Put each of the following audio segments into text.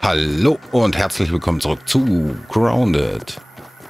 Hallo und herzlich willkommen zurück zu Grounded.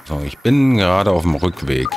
So, ich bin gerade auf dem Rückweg.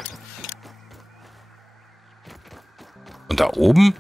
Und da oben?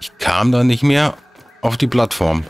Ich kam da nicht mehr auf die Plattform.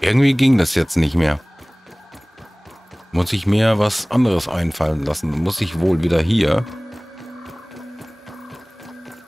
Irgendwie ging das jetzt nicht mehr. Muss ich mir was anderes einfallen lassen. Muss ich wohl wieder hier.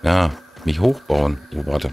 Ja, mich hochbauen. Oh, warte.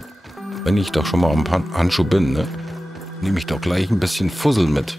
Wenn ich doch schon mal am Handschuh bin, ne? Nehme ich doch gleich ein bisschen Fussel mit.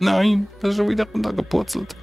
Nein, das ist schon wieder runtergepurzelt.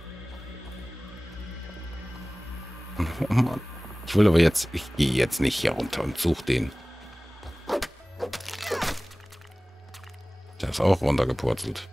Oh Mann. Ich will aber jetzt, ich gehe jetzt nicht hier runter und suche den. Der ist auch runtergepurzelt.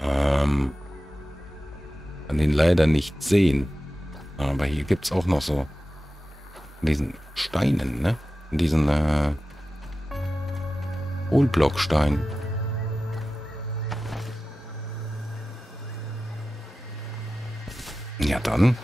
Ähm, kann den leider nicht sehen. Aber hier gibt es auch noch so diesen Steinen, ne? Diesen äh, Hohlblockstein. Ja dann.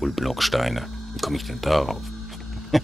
Hohlblocksteine. Wie komme ich denn darauf?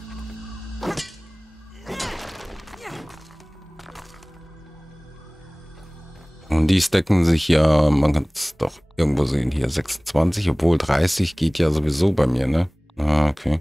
Und die stacken sich ja, man kann es doch irgendwo sehen, hier 26, obwohl 30 geht ja sowieso bei mir, ne? Ah, okay.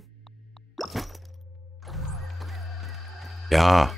Ja.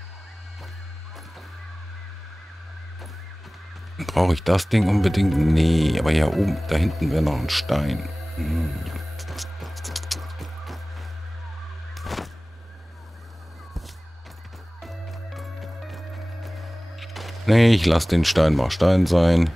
Brauche ich das Ding unbedingt? Nee, aber ja oben, da hinten wäre noch ein Stein. Hm. Nee, ich lasse den Stein mal Stein sein.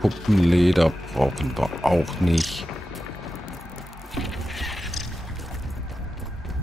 Puppenleder brauchen wir auch nicht.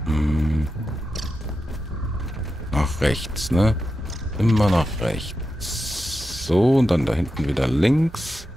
Hm. Nach rechts, ne? Immer nach rechts. So, und dann da hinten wieder links.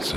So,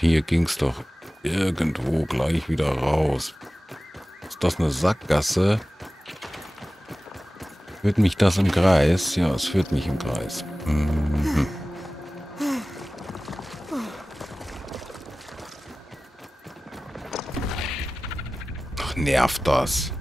Hier ging es doch irgendwo gleich wieder raus. Ist das eine Sackgasse? Führt mich das im Kreis? Ja, es führt mich im Kreis. Mhm. Ach, nervt das.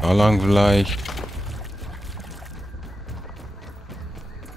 Da lang vielleicht.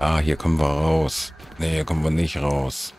Ah, hier kommen wir raus. Ne, hier kommen wir nicht raus.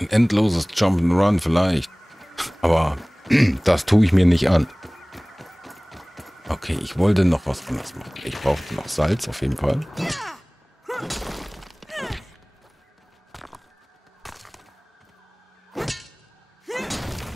Ein endloses Jump'n'Run vielleicht. Aber das tue ich mir nicht an. Okay, ich wollte noch was anderes machen. Ich brauchte noch Salz auf jeden Fall.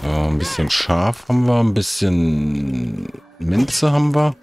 Ein bisschen Schaf haben wir, ein bisschen Minze haben wir.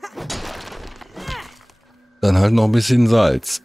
Dann halt noch ein bisschen Salz.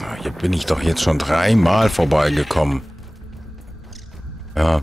Ah, hier bin ich doch jetzt schon dreimal vorbeigekommen. Ja.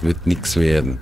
Wird nichts werden.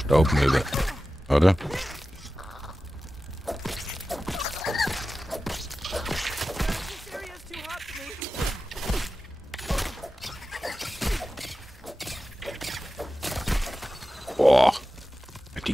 Staubmilbe. Oder?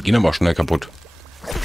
Gehen aber schnell kaputt.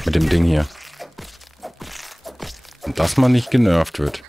Mit dem Ding hier. Und dass man nicht genervt wird.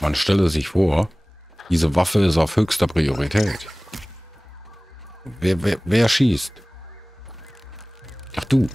Man stelle sich vor, diese Waffe ist auf höchster Priorität. Wer, wer, wer schießt? Ach du.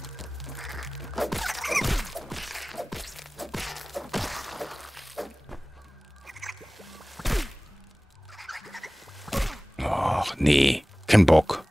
Nee, kein Bock.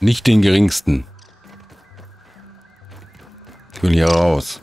Nicht den geringsten. Ich will hier raus.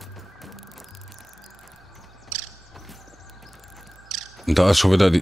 Und da ist schon wieder die,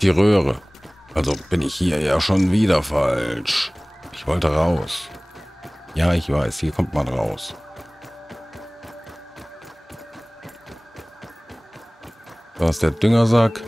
die Röhre. Also bin ich hier ja schon wieder falsch. Ich wollte raus. Ja, ich weiß, hier kommt man raus. Da ist der Düngersack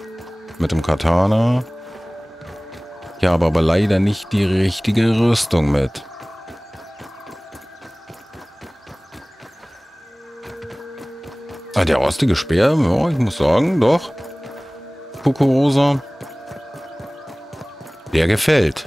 mit dem Katana. Ich habe aber leider nicht die richtige Rüstung mit. Ah, der rostige Speer, ja, ich muss sagen, doch. Kukurosa. Der gefällt.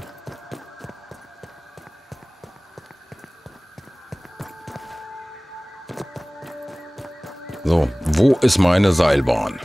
So, wo ist meine Seilbahn?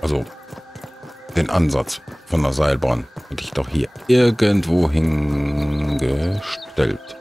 Also, den Ansatz von der Seilbahn hätte ich doch hier irgendwo hingestellt.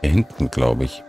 Hier hinten, glaube ich.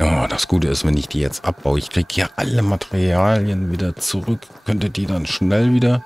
Ja, das Gute ist, wenn ich die jetzt abbaue, ich kriege ja alle Materialien wieder zurück. Könnte die dann schnell wieder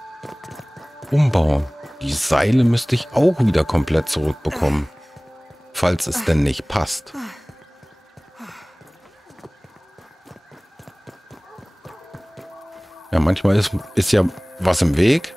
umbauen. Die Seile müsste ich auch wieder komplett zurückbekommen. Falls es denn nicht passt. Ja, manchmal ist, ist ja was im Weg,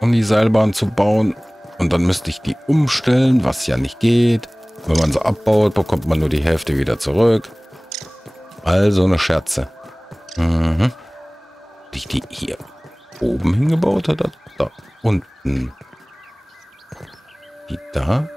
um die Seilbahn zu bauen. Und dann müsste ich die umstellen, was ja nicht geht. Wenn man sie abbaut, bekommt man nur die Hälfte wieder zurück. Also eine Scherze. Mhm. Ich die hier oben hingebaut hat, da unten. Die da?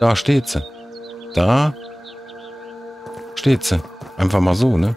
Da steht sie. Da steht sie. Einfach mal so, ne?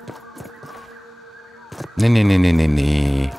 Nee, nee, nee, nee, nee, nee.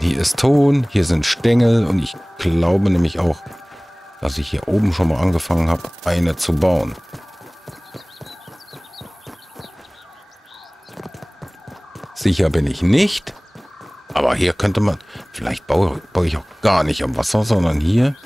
Hier ist Ton, hier sind Stängel und ich glaube nämlich auch, dass ich hier oben schon mal angefangen habe, eine zu bauen. Sicher bin ich nicht. Aber hier könnte man... Vielleicht baue, baue ich auch gar nicht am Wasser, sondern hier...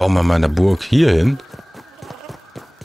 Bauen wir meine Burg hier hin.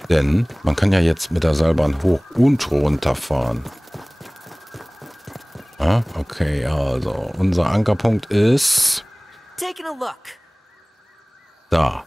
Denn man kann ja jetzt mit der Seilbahn hoch und runter fahren. Ah, okay, also unser Ankerpunkt ist da.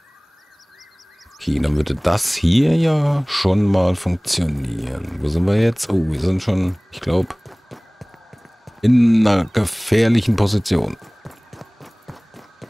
Okay, dann würde das hier ja schon mal funktionieren. Wo sind wir jetzt? Oh, wir sind schon, ich glaube, in einer gefährlichen Position.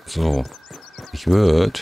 So, ich würde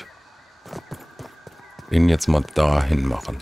ihn jetzt mal dahin machen.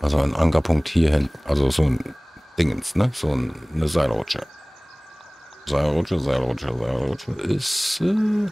Also einen Ankerpunkt hierhin. Also so ein Dingens, ne? So eine Seilrutsche. Seilrutsche, Seilrutsche, Seilrutsche ist... Äh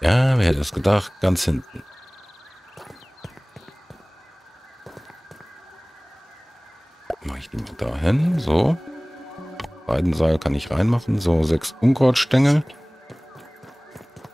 ja, wer hätte es gedacht? Ganz hinten. Mache ich die mal dahin. So. Beiden Seil kann ich reinmachen. So, sechs Unkrautstängel.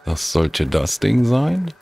Das sollte das Ding sein.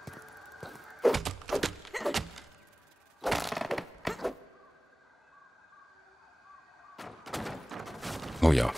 Oh ja.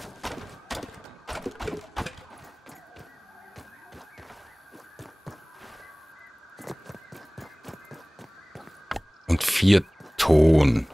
Und vier Ton.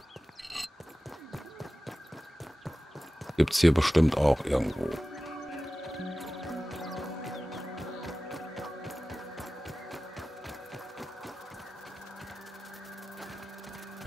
Gibt es hier bestimmt auch irgendwo.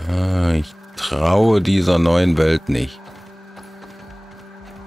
Ah, ich traue dieser neuen Welt nicht.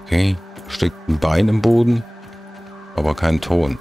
Okay, steckt ein Bein im Boden, aber kein Ton.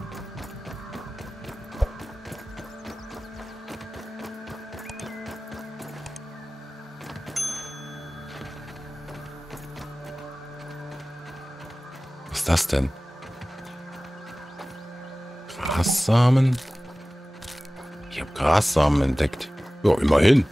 Das denn? Grassamen? Ich habe Grassamen entdeckt. Ja, immerhin.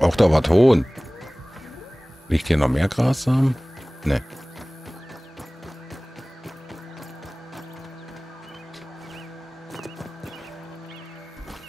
Auch da war Ton. Liegt hier noch mehr Grassamen? Ne.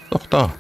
Doch da.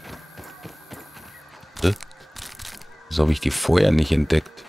Wieso habe ich die vorher nicht entdeckt?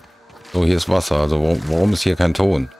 So, hier ist Wasser. Also warum, warum ist hier kein Ton?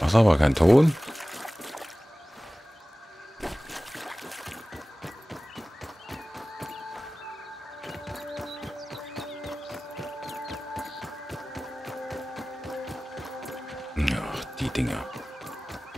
Was aber kein Ton? Ach, die Dinger.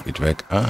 Geht weg. Ah.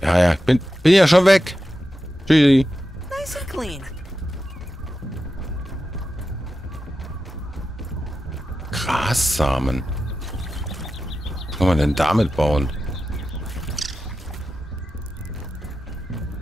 Ja, ja, bin, bin ja schon weg. Tschüssi. Grassamen. Was kann man denn damit bauen?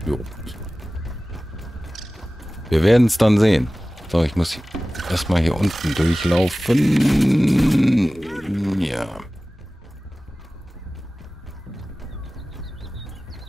Jo. Wir werden es dann sehen. So, ich muss erstmal hier unten durchlaufen. Ja.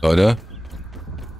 Leute,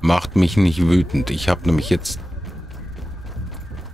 macht mich nicht wütend. Ich habe nämlich jetzt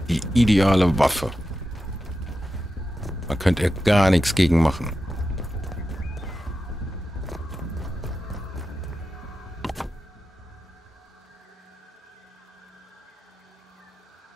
die ideale Waffe. Da könnt ihr gar nichts gegen machen.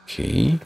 Okay.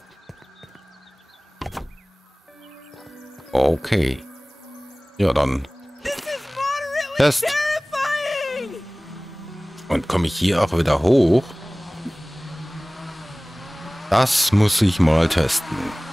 Okay. Ja, dann. Test. Und komme ich hier auch wieder hoch? Das muss ich mal testen.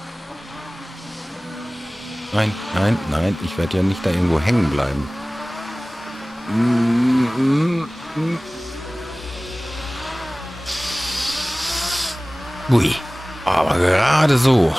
Nein, nein, nein. Ich werde ja nicht da irgendwo hängen bleiben. Ui. Aber gerade so.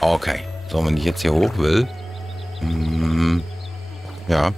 okay. So, wenn ich jetzt hier hoch will. mm, Ja.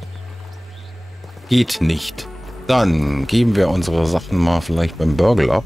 Geht nicht. Dann geben wir unsere Sachen mal vielleicht beim Burgle ab.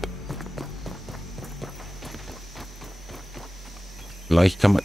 Vielleicht kann man...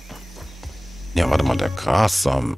Ja, warte mal, der Grassamen.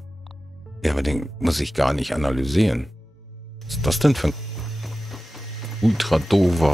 Ja, aber den muss ich gar nicht analysieren. Was ist das denn für ein ultra? Und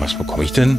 Was bekomme ich denn?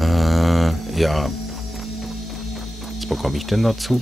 Äh, ja. Was bekomme ich denn dazu?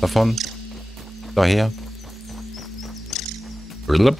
Davon? Daher? Blub.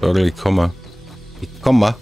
Burgle, ich komme. Ich komme.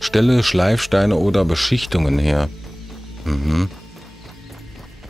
Stelle Schleifsteine oder Beschichtungen her. Mhm.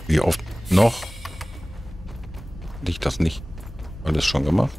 Wie oft noch? Hätte ich das nicht alles schon gemacht?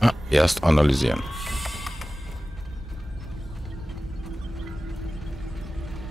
Ah, erst analysieren.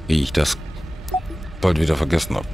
Wie ich das bald wieder vergessen habe.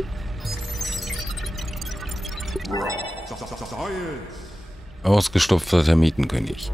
Ausgestopfter Termitenkönig.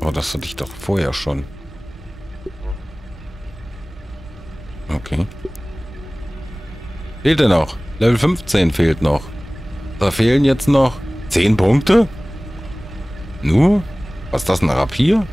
Aber das hatte ich doch vorher schon. Okay. Fehlt er noch? Level 15 fehlt noch. Da fehlen jetzt noch 10 Punkte? Nur? Was ist das, ein Rapier?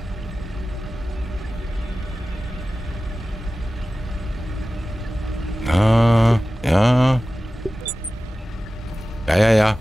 Ah, ja. Ja, ja, ja.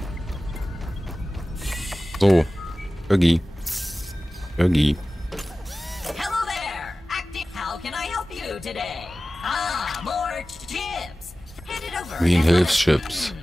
Hand it over. Wie ein Hilfschips.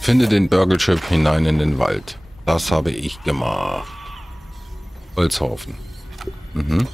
Finde den Burgle-Chip hinein in den Wald. Das habe ich gemacht. Holzhaufen. Mhm.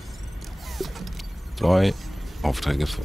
Zwei Aufträge für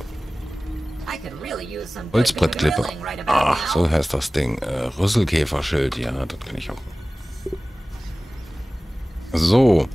Holzbrettklippe. Ach, so heißt das Ding. Äh, Rüsselkäferschild. Ja, das kann ich auch. So.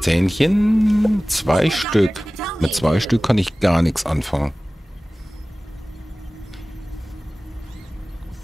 Zähnchen. Zwei Stück. Mit zwei Stück kann ich gar nichts anfangen.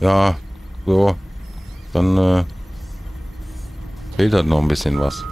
Ja, so. Dann äh, fehlt halt noch ein bisschen was.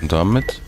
Und damit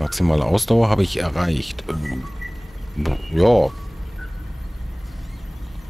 maximale Ausdauer habe ich erreicht. Ähm, ja.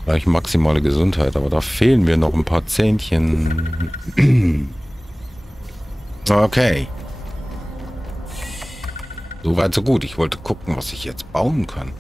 Gleich maximale Gesundheit, aber da fehlen mir noch ein paar Zähnchen. okay. Soweit so gut. Ich wollte gucken, was ich jetzt bauen kann.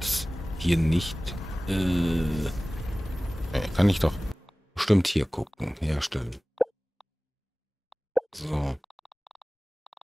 Das hier nicht. Äh, kann ich doch bestimmt hier gucken. Herstellen. So.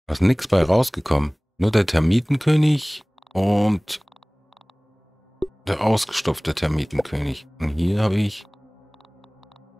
Da ist nichts bei rausgekommen. Nur der Termitenkönig und der ausgestopfte Termitenkönig. Und hier habe ich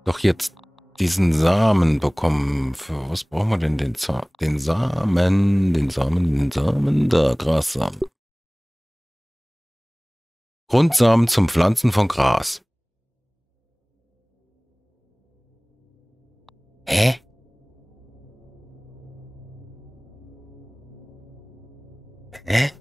doch jetzt diesen Samen bekommen. Für was brauchen wir denn den, Za den Samen? Den Samen, den Samen? Da, Grassamen. Grundsamen zum Pflanzen von Gras. Hä? Hä?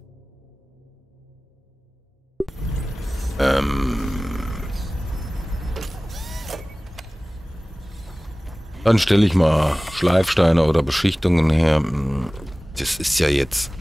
Ähm. Dann stelle ich mal Schleifsteine oder Beschichtungen her. Das ist ja jetzt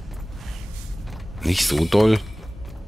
nicht so doll.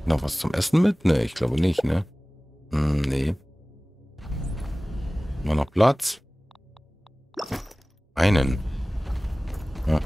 Noch was zum Essen mit? Ne, ich glaube nicht, ne? Hm, nee. Mal noch Platz? Einen. Ja,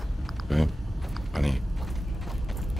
okay. Ah, nee.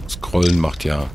Scrollen macht ja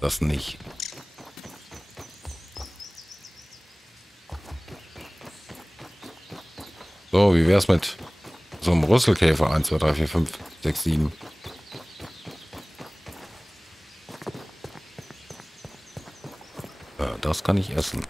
das nicht. So, wie wär's mit so einem Rüsselkäfer? 1, 2, 3, 4, 5, 6, 7. Ja, das kann ich essen.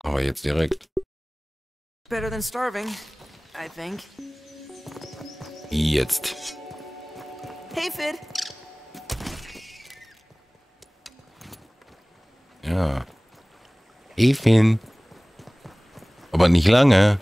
Aber jetzt direkt. Better than starving, I think. Jetzt. Hey, Fid. Ja. Efin. Aber nicht lange.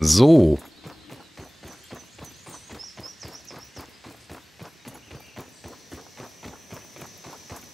So.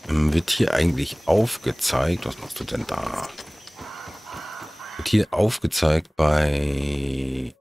Wird hier eigentlich aufgezeigt? Was machst du denn da? Wird hier aufgezeigt bei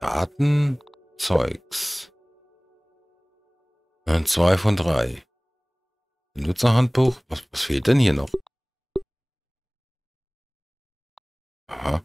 Datenzeugs. Äh, Zwei von drei. Nutzerhandbuch? Was, was fehlt denn hier noch? Aha.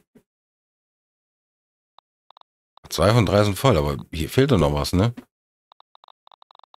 Zwei von drei sind voll, aber hier fehlt doch noch was, ne?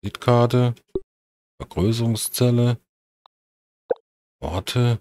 Bildkarte. Vergrößerungszelle. Orte.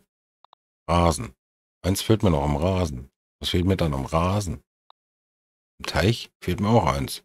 Rasen. Eins fehlt mir noch am Rasen. Was fehlt mir dann am Rasen? Im Teich fehlt mir auch eins.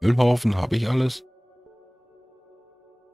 Müllhaufen habe ich alles.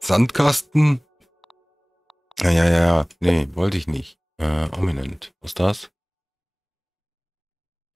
Sandkasten. Ja, ja, ja. Nee, wollte ich nicht. Äh, ominent. Was ist das?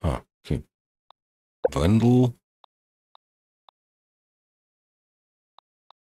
Ah, okay. Wandel.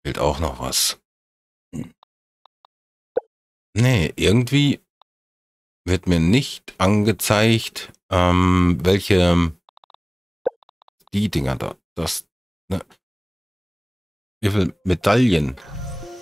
Fehlt auch noch was. Nee, irgendwie wird mir nicht angezeigt, ähm, welche die Dinger da, das, ne, wie viel Medaillen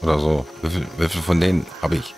oder so, wie viel, wie viel von denen habe ich?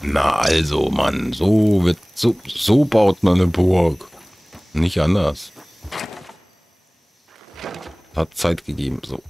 Na also, Mann, so wird, so, so baut man eine Burg. Nicht anders. Hat Zeit gegeben, so.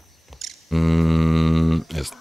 Hm, erst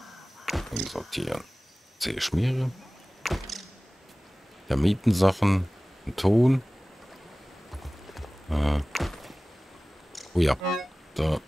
sortieren. C Schmiere. Termitensachen. Ton. Äh. Oh ja. Da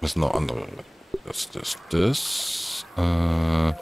müssen noch andere. Das, das, das. Äh.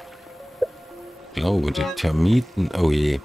Glaube, die Termiten. Oh je.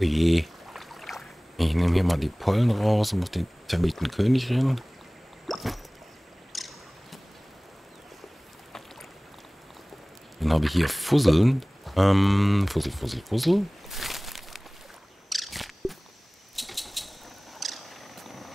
Oh je. Ich nehme hier mal die Pollen raus und muss den Termitenkönig rein. Dann habe ich hier Fusseln. Ähm, Fussel, Fussel, Fussel.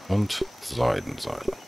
Und Seidenseile.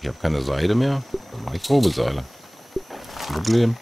Ich habe keine Seide mehr. Dann mache ich grobe Seile. Problem.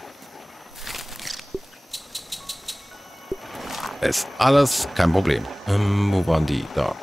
Ist alles kein Problem. Ähm, wo waren die? Da.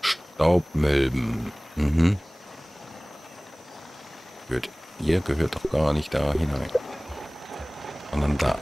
Staubmilben. Mhm. Gut. Ihr gehört doch gar nicht da hinein. Sondern da.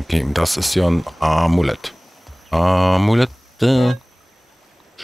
Okay, das ist ja ein Amulett. Amulette.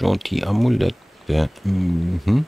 Schaut die Amulette. Mhm.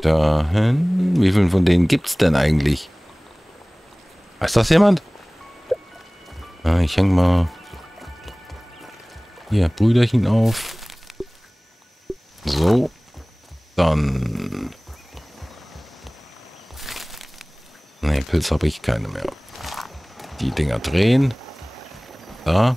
Dahin. Wie viele von denen gibt es denn eigentlich? Weiß das jemand? Ah, ich hänge mal hier Brüderchen auf. So. Dann. Ne, Pilz habe ich keine mehr. Die Dinger drehen. Da.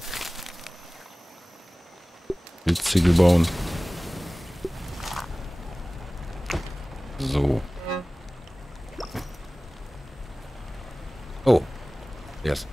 Pilzziegel bauen.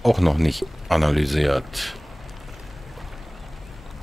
Auch noch nicht analysiert.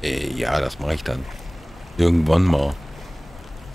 Äh, ja, das mache ich dann. Irgendwann mal.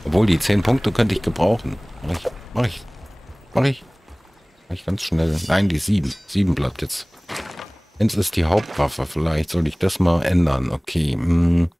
Obwohl, die 10 Punkte könnte ich gebrauchen. Mach ich, mach ich, mach ich. Mach ich ganz schnell. Nein, die 7. 7 bleibt jetzt. Eins ist die Hauptwaffe. Vielleicht soll ich das mal ändern. Okay. Hm.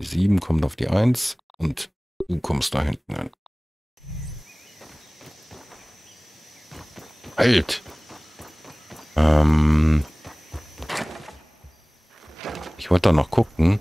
Die 7 kommt auf die 1 und du kommst da hinten hin. Alt. Ähm. Ich wollte da noch gucken.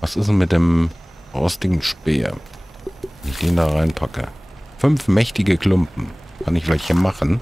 Was ist denn mit dem rostigen Speer? Wenn ich den da reinpacke. Fünf mächtige Klumpen. Kann ich welche machen?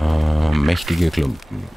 Äh, mächtige Klumpen.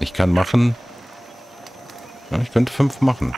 Ich kann machen. Ja, ich könnte fünf machen.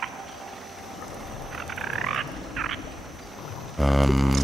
Ähm,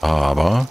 aber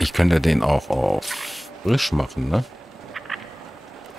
ich könnte den auch auf frisch machen, ne?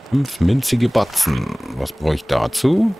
Fünf minzige Batzen. Was brauche ich dazu?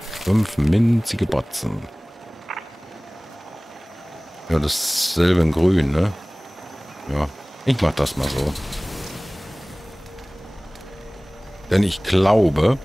Fünf minzige Batzen. Ja, dasselbe in grün, ne? Ja, ich mach das mal so. Denn ich glaube,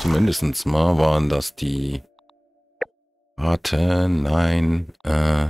zumindest mal waren das die... Warte, nein, äh...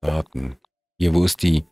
Daten. Hier, wo ist die...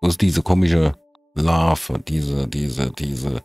Wo ist diese komische Larve? Diese, diese, diese...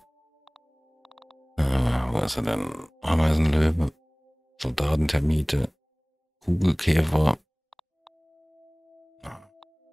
Äh, wo ist er denn? Ameisenlöwe. Soldatentermite. Kugelkäfer.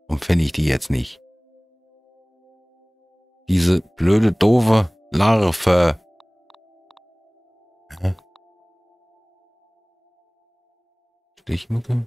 Warum fände ich die jetzt nicht? Diese blöde, doofe Larve. Hä? Stichmücke?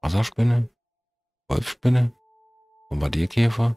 Wasserspinne? Wolfspinne? Bombardierkäfer?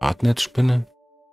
Hartnetzspinne?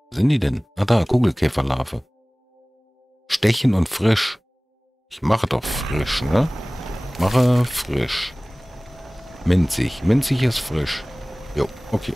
Wo sind die denn? Ah da, Kugelkäferlarve. Stechen und frisch. Ich mache doch frisch, ne? Mache frisch. Minzig. Minzig ist frisch. Jo, okay.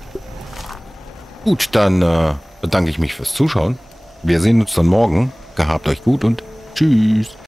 Gut, dann äh, bedanke ich mich fürs Zuschauen. Wir sehen uns dann morgen. Gehabt euch gut und tschüss.